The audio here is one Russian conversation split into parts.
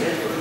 Gracias.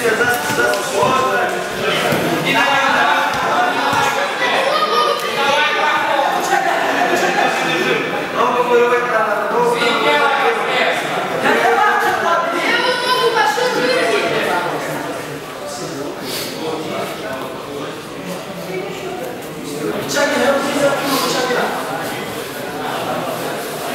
Gracias.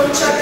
Concha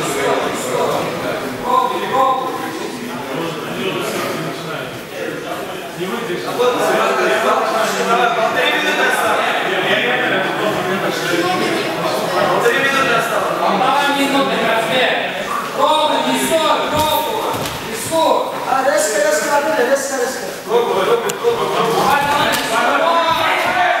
Три минуты осталось. Одна минута, разве? Ровно, несет, голову, несу. А, резко, резко, Наталья, резко, резко. Голову, голову, голову. Давай, давай, давай, давай, давай, давай,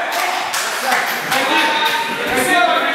давай, давай,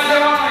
давай,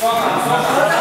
давай, давай,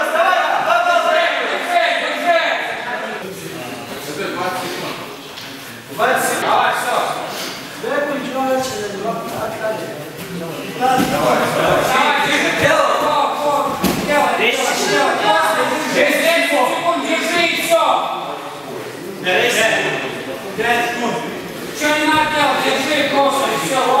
Что не надо делать? Держи просто и все.